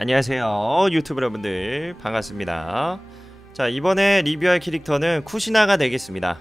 안녕하세요 유튜브 여러분들. 반갑습니다. 자 이번에 리뷰할 캐릭터는 쿠시나가 되겠습니다.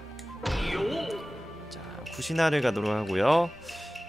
자 쿠시나를 가도록 하고요.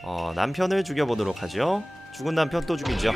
어, 남편을 죽여보도록 하죠. 죽은 남편 또 죽이죠.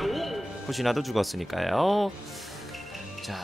쿠시나도 죽었으니까요. 자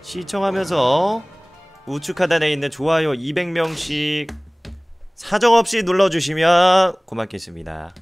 시청하면서 우측 하단에 있는 좋아요 200명씩 사정없이 눌러주시면 고맙겠습니다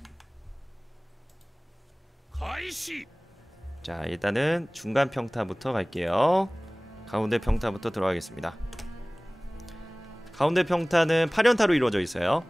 자 일단은 중간 평타부터 갈게요. 가운데 평타부터 들어가겠습니다. 가운데 평타는 8연타로 이루어져 있어요.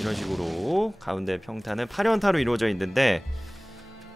이런 식으로 가운데 평타는 8연타로 이루어져 있는데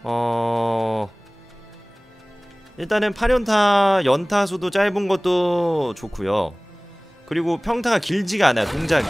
어... 일단은 8연타 연타수도 짧은 것도 좋고요. 그리고 평타가 길지가 않아요 동작이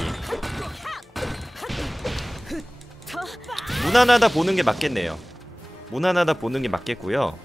무난하다 보는 게 맞겠네요. 무난하다 보는 게 맞겠고요.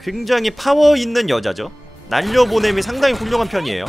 굉장히 파워 있는 여자죠. 날려보냄이 상당히 훌륭한 편이에요.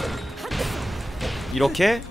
이렇게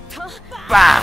빠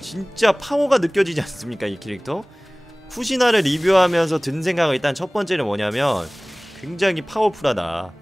진짜 파워가 느껴지지 않습니까 이 캐릭터? 쿠시나를 리뷰하면서 든 생각은 일단 첫 번째는 뭐냐면 굉장히 파워풀하다.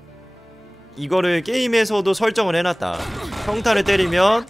이거를 게임에서도 설정을 해놨다. 평타를 때리면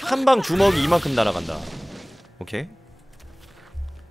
한 방 주먹이 이만큼 날아간다 오케이.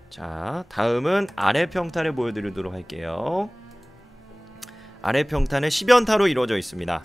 자 다음은 아래 평타를 보여드리도록 할게요. 아래 평타는 10연타로 이루어져 있습니다.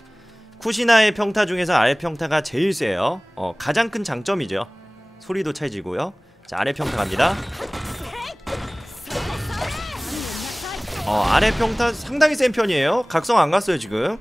쿠시나의 평타 중에서 아래 평타가 제일 세요. 어, 가장 큰 장점이죠. 소리도 찰지고요. 자 아래 평타 갑니다. 어 아래 평타 상당히 센 편이에요. 각성 안 갔어요 지금.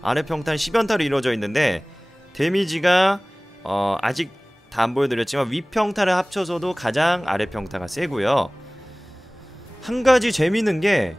아래 평탄 10연타로 이루어져 있는데 데미지가 어 아직 다 안 보여드렸지만 위평타를 합쳐서도 가장 아래 평타가 세고요. 한 가지 재밌는 게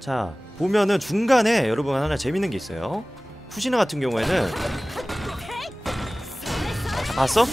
자 보면은 중간에 여러분 하나 재밌는 게 있어요. 후시나 같은 경우에는 자, 봤어?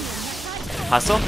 봤어?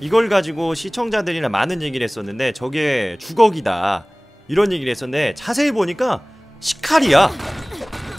이걸 가지고 시청자들이랑 많은 얘기를 했었는데 저게 주걱이다. 이런 얘기를 했었는데 자세히 보니까 시칼이야.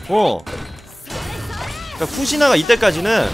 어. 그러니까 쿠시나가 이때까지는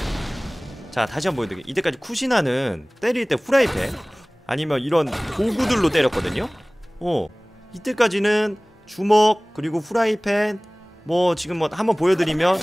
자 다시 한번 보여드릴게요. 이때까지 쿠시나는 때릴 때 후라이팬 아니면 이런 도구들로 때렸거든요. 어 이때까지는 주먹 그리고 후라이팬 뭐 지금 뭐 한번 보여드리면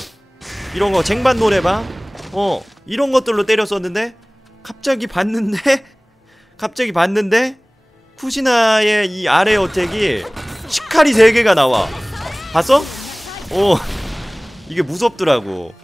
이런 거 쟁반 노래방 어 이런 것들로 때렸었는데 갑자기 봤는데 갑자기 봤는데 쿠시나의 이 아래 어택이 시칼이 3개가 나와. 봤어? 어 이게 무섭더라고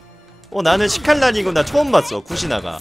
어 나는 이거 나 처음 봤어 쿠시나가.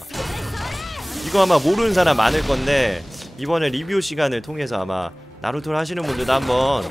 이거 아마 모르는 사람 많을 건데 이번에 리뷰 시간을 통해서 아마 나루토를 하시는 분들도 한번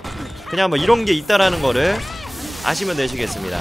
그냥 뭐 이런 게 있다라는 거를 아시면 되시겠습니다.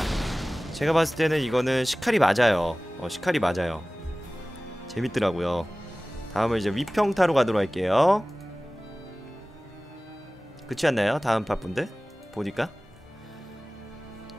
제가 봤을 때는 이거는 시칼이 맞아요. 어 시칼이 맞아요. 재밌더라고요. 다음은 이제 위평타로 가도록 할게요. 그렇지 않나요? 다음 파분들? 보니까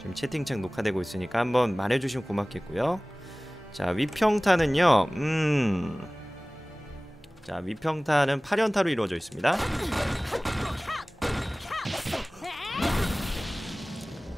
지금 채팅창 녹화되고 있으니까 한번 말해주시면 고맙겠고요 자 위평타는요 음... 자 위평타는 8연타로 이루어져 있습니다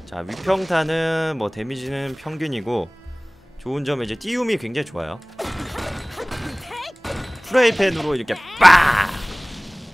자 위평타는 뭐 데미지는 평균이고 좋은 점은 이제 띄움이 굉장히 좋아요 프라이팬으로 이렇게 빡!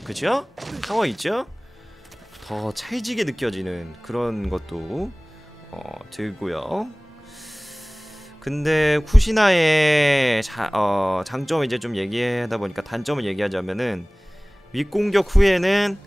그죠? 파워 있죠? 더 찰지게 느껴지는 그런 것도 어, 들고요. 근데 쿠시나의 자, 어, 장점을 이제 좀 얘기하다 보니까 단점을 얘기하자면은 윗공격 후에는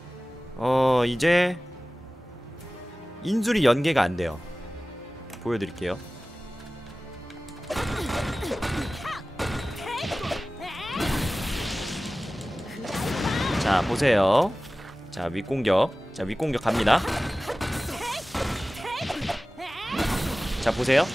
어 이제 인술이 연계가 안 돼요. 보여드릴게요. 자 보세요. 자 윗공격. 자 윗공격 갑니다 자 보세요.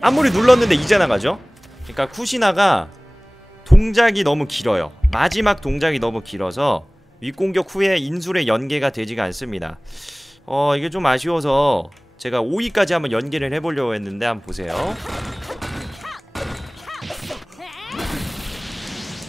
아무리 눌렀는데 이제 나가죠? 그러니까 쿠시나가 동작이 너무 길어요. 마지막 동작이 너무 길어서 윗공격 후에 인술의 연계가 되지가 않습니다. 어 이게 좀 아쉬워서 제가 5위까지 한번 연계를 해보려고 했는데 한번 보세요.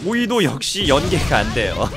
5위도 역시 연계가 안 돼요.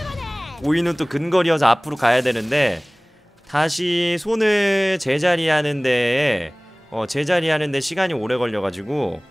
오이는 또 근거리여서 앞으로 가야 되는데 다시 손을 제자리 하는데 어 제자리 하는데 시간이 오래 걸려가지고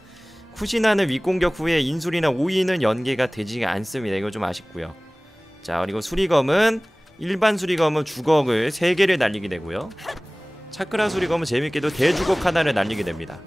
쿠시나는 윗공격 후에 인술이나 오이는 연계가 되지가 않습니다. 이거 좀 아쉽고요. 자 그리고 수리검은 일반 수리검은 주걱을 3개를 날리게 되고요. 차크라 수리검은 재밌게도 대주걱 하나를 날리게 됩니다.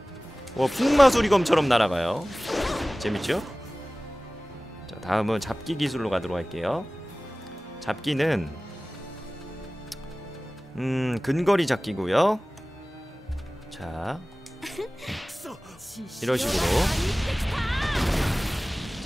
어, 풍마 수리검처럼 날아가요. 재밌죠? 자 다음은 잡기 기술로 가도록 할게요. 잡기는 음 근거리 잡기고요. 자. 이런 식으로.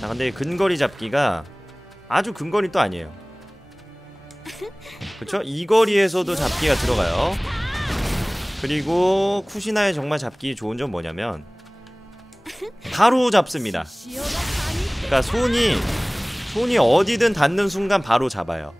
자 근데 근거리 잡기가 아주 근거리 또 아니에요. 그쵸? 이 거리에서도 잡기가 들어가요. 그리고 쿠시나의 정말 잡기 좋은 점 뭐냐면 바로 잡습니다. 그러니까 손이 손이 어디든 닿는 순간 바로 잡아요.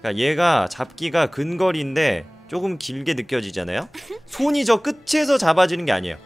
그러니까 얘가 잡기가 근거리인데 조금 길게 느껴지잖아요 손이 저 끝에서 잡아지는 게 아니에요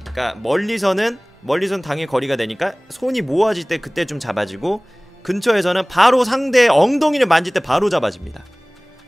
그러니까 멀리서는 멀리선 당의 거리가 되니까 손이 모아질 때 그때 좀 잡아지고 근처에서는 바로 상대의 엉덩이를 만질 때 바로 잡아집니다.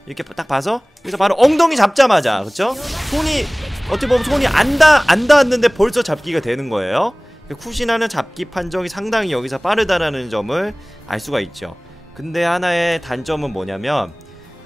이렇게 딱 봐서 그래서 바로 엉덩이 잡자마자 그쵸? 손이 어떻게 보면 손이 안, 닿, 안 닿았는데 벌써 잡기가 되는 거예요. 쿠시나는 잡기 판정이 상당히 여기서 빠르다라는 점을 알 수가 있죠. 근데 하나의 단점은 뭐냐면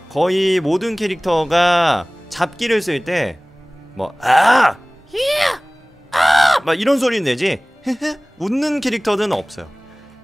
거의 모든 캐릭터가 잡기를 쓸 때 뭐 아! 아! 막 이런 소리는 내지 웃는 캐릭터는 없어요.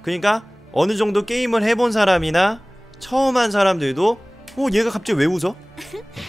그러니까 어느 정도 게임을 해본 사람이나 처음 한 사람들도 어 얘가 갑자기 왜 웃어?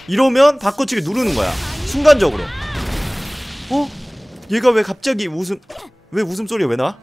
이러면 바꿔치기 누르는 거야 순간적으로 어? 얘가 왜 갑자기 웃음 왜 웃음소리가 왜 나와?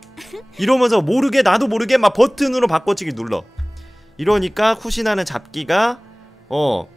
이러면서 모르게 나도 모르게 막 버튼으로 바꿔치기 눌러 이러니까 쿠시나는 잡기가 어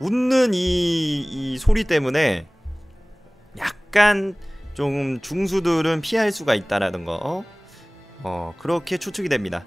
웃는 이, 이 소리 때문에 약간 좀 중수들은 피할 수가 있다라는 거 어, 그렇게 추측이 됩니다.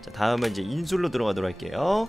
자, 다음은 이제 인술로 들어가도록 할게요.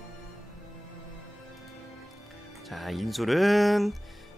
자, 인술은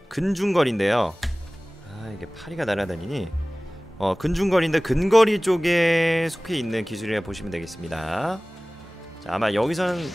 근중거리인데요. 아, 이게 파리가 날아다니니. 어, 근중거리인데 근거리 쪽에 속해 있는 기술이라 보시면 되겠습니다. 자, 아마 여기서는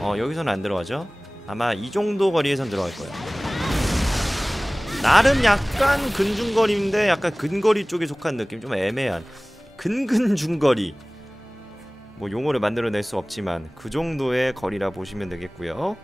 어, 여기서는 안 들어가죠. 아마 이 정도 거리에선 들어갈 거예요. 나름 약간 근중거리인데 약간 근거리 쪽에 속한 느낌 좀 애매한. 근근 중거리. 뭐 용어를 만들어낼 수 없지만 그 정도의 거리라 보시면 되겠고요.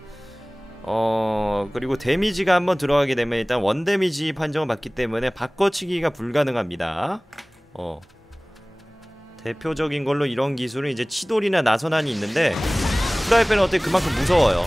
어 그리고 데미지가 한번 들어가게 되면 일단 원 데미지 판정을 받기 때문에 바꿔치기가 불가능합니다. 어. 대표적인 걸로 이런 기술은 이제 치돌이나 나선안이 있는데 프라이팬은 어떻게 그만큼 무서워요.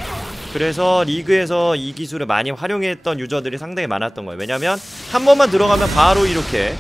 그래서 리그에서 이 기술을 많이 활용했던 유저들이 상당히 많았던 거예요. 왜냐면 한 번만 들어가면 바로 이렇게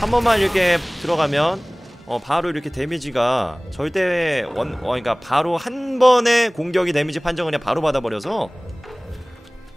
한 번만 이렇게 들어가면 어 바로 이렇게 데미지가 절대 원 어, 그러니까 바로 한 번의 공격이 데미지 판정을 그냥 바로 받아버려서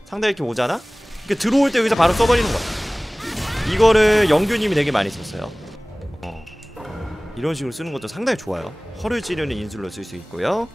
상대 이렇게 오잖아? 이렇게 들어올 때 여기서 바로 써버리는 거야. 이거를 영규님이 되게 많이 썼어요. 어. 이런 식으로 쓰는 것도 상당히 좋아요. 허를 찌르는 인술로 쓸 수 있고요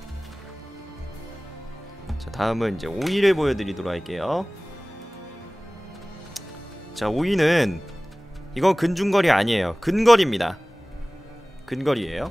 자 다음은 이제 오이를 보여드리도록 할게요. 자 오이는 이건 근중거리 아니에요. 근거리입니다. 근거리예요.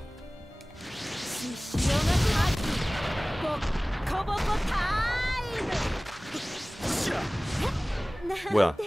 뭐야?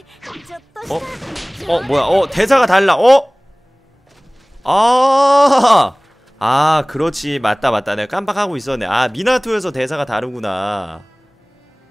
어? 어 뭐야? 어 대사가 달라. 어? 아, 아 그렇지. 맞다 맞다. 내가 깜빡하고 있었네. 아 미나토에서 대사가 다르구나.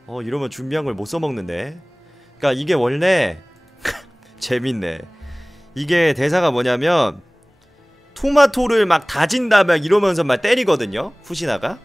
어 이러면 준비한 걸 못 써먹는데. 그니까 이게 원래 재밌네. 이게 대사가 뭐냐면 토마토를 막 다진다 막 이러면서 막 때리거든요 후시나가.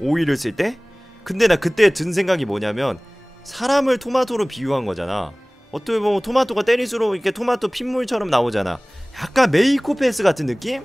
오이를 쓸 때. 근데 나 그때 든 생각이 뭐냐면 사람을 토마토로 비유한 거잖아. 어떻게 보면 토마토가 때릴수록 이렇게 토마토 핏물처럼 나오잖아. 약간 메이코패스 같은 느낌?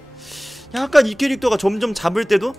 약간 이 캐릭터가 점점 잡을 때도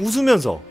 웃으면서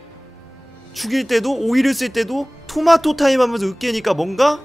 죽일 때도 오의를 쓸 때도 토마토 타임 하면서 으깨니까 뭔가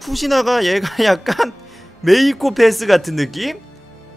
쿠시나가 얘가 약간 사이코패스 같은 느낌?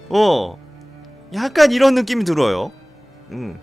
어 약간 이런 느낌이 들어요. 음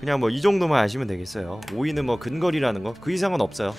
그냥 뭐 이 정도만 아시면 되겠어요. 오의는 뭐 근거리라는 거? 그 이상은 없어요.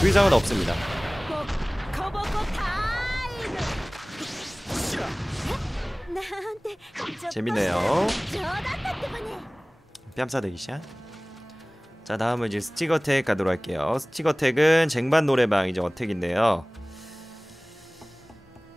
그 이상은 없습니다 재밌네요. 뺨싸 대기샷. 자 다음은 이제 스티거 택 가도록 할게요. 스티거 택은 쟁반 노래방 이제 어택인데요.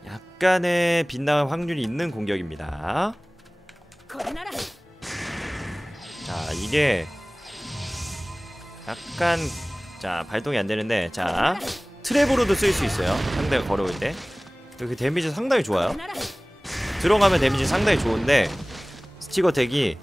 약간의 빛나갈 확률이 있는 공격입니다. 자 이게 약간 자 발동이 안 되는데 자 트랩으로도 쓸 수 있어요. 상대가 걸어올 때. 그 데미지 상당히 좋아요. 들어가면 데미지 상당히 좋은데 stick attack이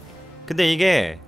근데 이게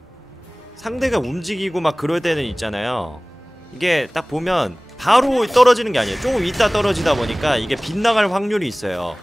상대가 움직이고 막 그럴 때는 있잖아요. 이게 딱 보면 바로 떨어지는 게 아니에요. 조금 있다 떨어지다 보니까 이게 빗나갈 확률이 있어요.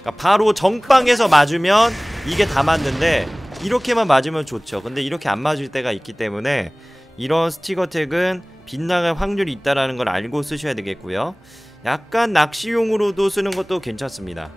그러니까 바로 정방에서 맞으면 이게 다 맞는데 이렇게만 맞으면 좋죠. 근데 이렇게 안 맞을 때가 있기 때문에 이런 stick attack은 빗나갈 확률이 있다라는 걸 알고 쓰셔야 되겠고요. 약간 낚시용으로도 쓰는 것도 괜찮습니다.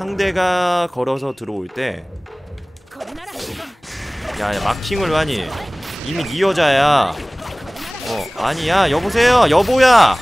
상대가 걸어서 들어올 때 야, 야 마킹을 하니. 이미 이 여자야. 어 아니야. 여보세요? 여보야?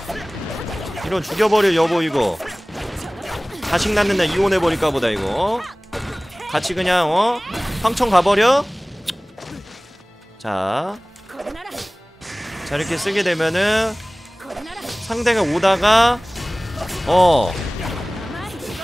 이런 죽여버려 여보 이거. 자식 낳는 날 이혼해버릴까 보다 이거. 같이 그냥 어? 황청 가버려? 자. 자 이렇게 쓰게 되면은 상대가 오다가 어.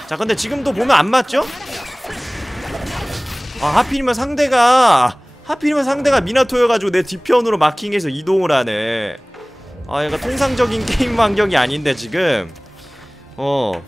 자 근데 지금도 보면 안 맞죠? 아 하필이면 상대가 하필이면 상대가 미나토여가지고 내 뒤편으로 마킹해서 이동을 하네. 아 얘가 통상적인 게임 환경이 아닌데 지금. 어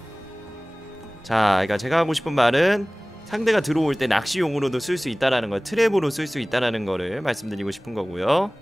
자 그러니까 제가 하고 싶은 말은 상대가 들어올 때 낚시용으로도 쓸 수 있다라는 걸 트랩으로 쓸 수 있다라는 거를 말씀드리고 싶은 거고요.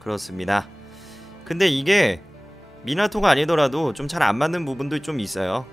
그렇습니다. 근데 이게 미나토가 아니더라도 좀 잘 안 맞는 부분도 좀 있어요.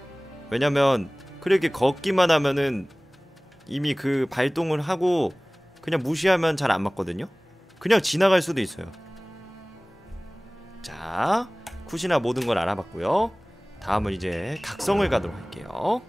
왜냐면 그렇게 걷기만 하면은 이미 그 발동을 하고 그냥 무시하면 잘 안 맞거든요. 그냥 지나갈 수도 있어요. 자, 쿠시나 모든 걸 알아봤고요. 다음은 이제 각성을 가도록 할게요.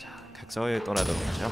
자, 각성을 떠나도록 하죠.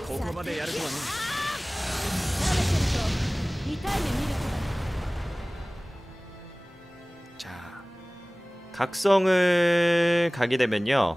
각성을 가게 되면요.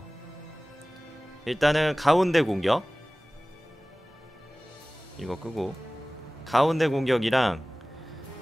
일단은 가운데 공격. 이거 끄고 가운데 공격이랑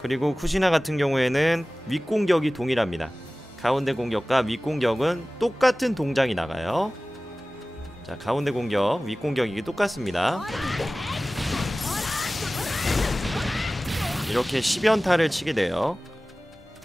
그리고 쿠시나 같은 경우에는 윗공격이 동일합니다. 가운데 공격과 윗공격은 똑같은 동작이 나가요. 자, 가운데 공격, 윗공격이 똑같습니다. 이렇게 10연타를 치게 돼요.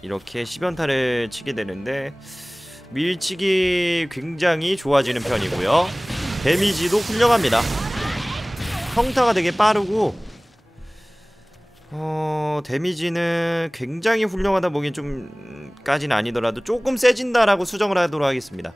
이렇게 10연타를 치게 되는데 밀치기 굉장히 좋아지는 편이고요. 데미지도 훌륭합니다. 평타가 되게 빠르고 어 데미지는 굉장히 훌륭하다 보기엔 좀 까지는 아니더라도 조금 세진다라고 수정을 하도록 하겠습니다.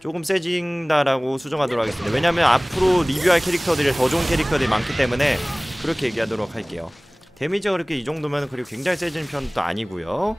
조금 세진다라고 수정하도록 하겠습니다. 왜냐면 앞으로 리뷰할 캐릭터들이 더 좋은 캐릭터들이 많기 때문에 그렇게 얘기하도록 할게요. 데미지가 그렇게 이 정도면 그리고 굉장히 세지는 편도 아니고요.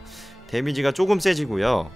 데미지가 조금 세지고요.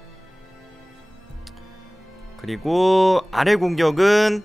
그리고 아래 공격은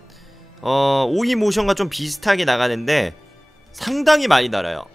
어 오이 모션과 좀 비슷하게 나가는데 상당히 많이 달아요.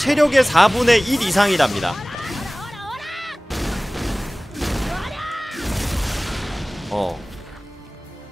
체력의 4분의 1 이상이 답니다. 어.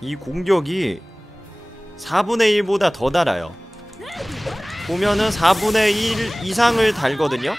이 공격이 4분의 1보다 더 달아요. 보면은 4분의 1 이상을 달거든요.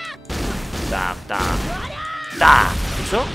딱딱 딱. 그렇죠?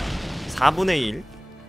4분의 1.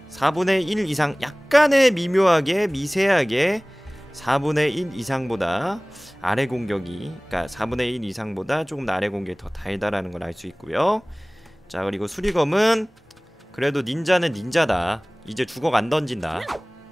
4분의 1 이상 약간의 미묘하게 미세하게 4분의 1 이상보다 아래 공격이 그러니까 4분의 1 이상보다 조금 더 아래 공격이 더 달다라는 걸 알 수 있고요. 자 그리고 수리검은 그래도 닌자는 닌자다. 이제 주걱 안 던진다.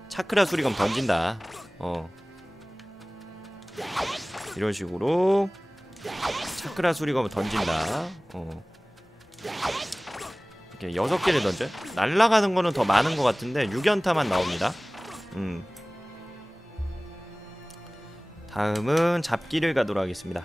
차크라 수리검 던진다. 어 이런 식으로 차크라 수리검을 던진다. 어 이렇게 여섯 개를 던져. 날라가는 거는 더 많은 것 같은데 6연타만 나옵니다. 음. 다음은 잡기를 가도록 하겠습니다.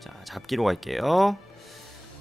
자, 잡기로 갈게요.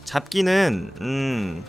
잡기는 음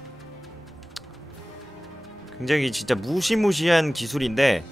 굉장히 진짜 무시무시한 기술인데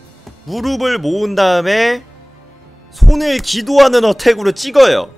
무릎을 모은 다음에 손을 기도하는 어택으로 찍어요.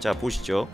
자 보시죠.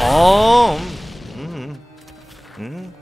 어, 음, 음.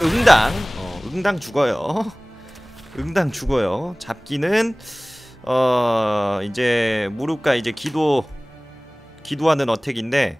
응당. 어, 응당 죽어요. 응당 죽어요. 잡기는 어 이제 무릎과 이제 기도 기도하는 어택인데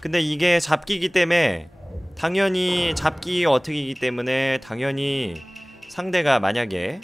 근데 이게 잡기기 때문에 당연히 잡기 어택이기 때문에 당연히 상대가 만약에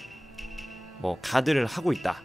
뭐 가드를 하고 있다.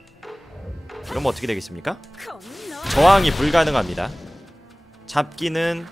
그럼 어떻게 되겠습니까? 저항이 불가능합니다. 잡기는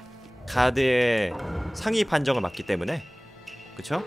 가드의 상위 판정을 맞기 때문에. 그쵸?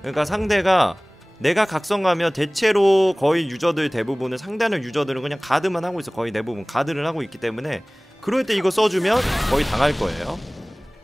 그러니까 상대가 내가 각성하면 대체로 거의 유저들 대부분은 상대하는 유저들은 그냥 가드만 하고 있어. 거의 대부분 가드를 하고 있기 때문에. 그럴 때 이거 써주면 거의 당할 거예요.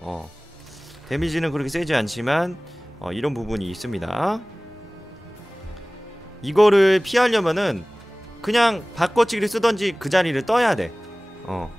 어. 데미지는 그렇게 세지 않지만 어, 이런 부분이 있습니다 이거를 피하려면은 그냥 바꿔치기를 쓰던지 그 자리를 떠야 돼. 어.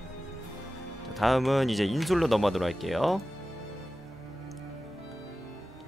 자, 다음은 이제 인술로 넘어가도록 할게요.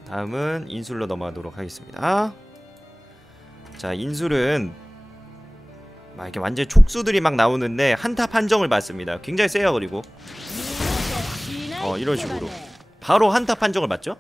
다음은 인술로 넘어가도록 하겠습니다. 자 인술은 막 이렇게 완전 촉수들이 막 나오는데 한타 판정을 받습니다. 굉장히 세요 그리고. 어, 이런 식으로. 바로 한타 판정을 받죠?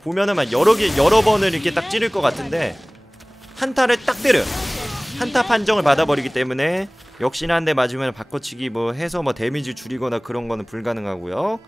보면은 막 여러 개 여러 번을 이렇게 딱 찌를 것 같은데 한타를 딱 때려 한타 판정을 받아버리기 때문에 역시나 한 대 맞으면 바꿔치기 뭐 해서 뭐 데미지 줄이거나 그런 거는 불가능하고요.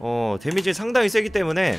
어 데미지 상당히 세기 때문에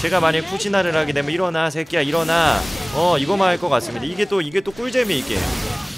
제가 만약 쿠시나를 하게 되면 일어나 새끼야 일어나. 어 이거만 할 것 같습니다. 이게 또 이게 또 꿀잼이 있게.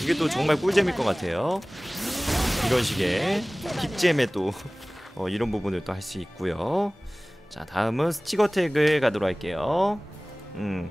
이게 또 정말 꿀잼일 것 같아요. 이런 식의 빅잼에 또 어, 이런 부분을 또 할 수 있고요. 자 다음은 스티거 태그에 가도록 할게요. 음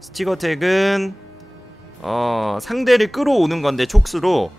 스티거 태그는 어 상대를 끌어오는 건데 촉수로.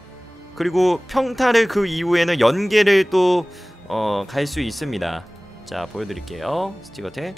그리고 평타를 그 이후에는 연계를 또 어 갈 수 있습니다. 자 보여드릴게요. 스티거 태그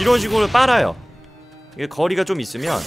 이런 식으로 빨아요. 이게 거리가 좀 있으면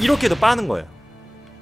이렇게도 빠는 거예요.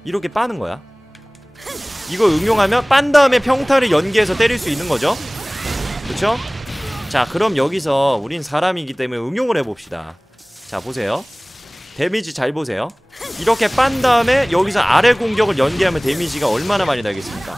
이렇게 빠는 거야. 이거 응용하면 빤 다음에 평타를 연계해서 때릴 수 있는 거죠? 그쵸? 자 그럼 여기서 우린 사람이기 때문에 응용을 해봅시다. 자 보세요 데미지 잘 보세요. 이렇게 빤 다음에 여기서 아래 공격을 연계하면 데미지가 얼마나 많이 나겠습니까?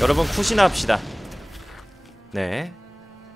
여러분 쿠시나 합시다. 네.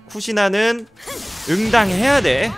쿠시나는 응당해야 돼.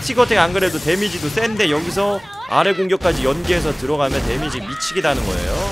스티거텍 안 그래도 데미지도 센데 여기서 아래 공격까지 연계해서 들어가면 데미지 미치게 다는 거예요.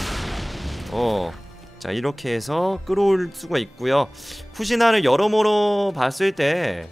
어. 자 이렇게 해서 끌어올 수가 있고요. 쿠시나를 여러모로 봤을 때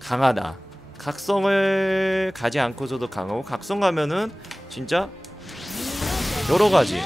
강하다 각성을 가지 않고서도 강하고 각성 가면은 진짜 여러가지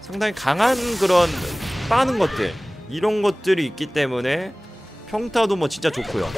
상당히 강한 그런 빠는 것들 이런 것들이 있기 때문에 평타도 뭐 진짜 좋고요.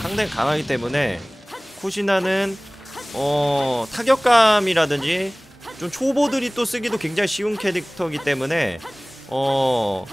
상당히 강하기 때문에 쿠시나는 어 타격감이라든지 좀 초보들이 또 쓰기도 굉장히 쉬운 캐릭터이기 때문에 어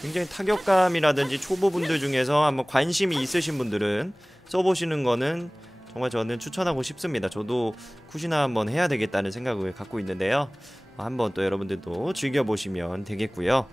굉장히 타격감이라든지 초보분들 중에서 한번 관심이 있으신 분들은 써보시는 거는 정말 저는 추천하고 싶습니다. 저도 쿠시나 한번 해야 되겠다는 생각을 갖고 있는데요. 한번 또 여러분들도 즐겨보시면 되겠고요.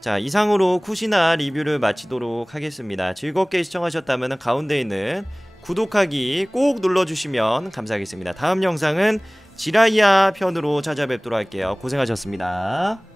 자 이상으로 쿠시나 리뷰를 마치도록 하겠습니다. 즐겁게 시청하셨다면 가운데 있는 구독하기 꼭 눌러주시면 감사하겠습니다. 다음 영상은 지라이아 편으로 찾아뵙도록 할게요. 고생하셨습니다.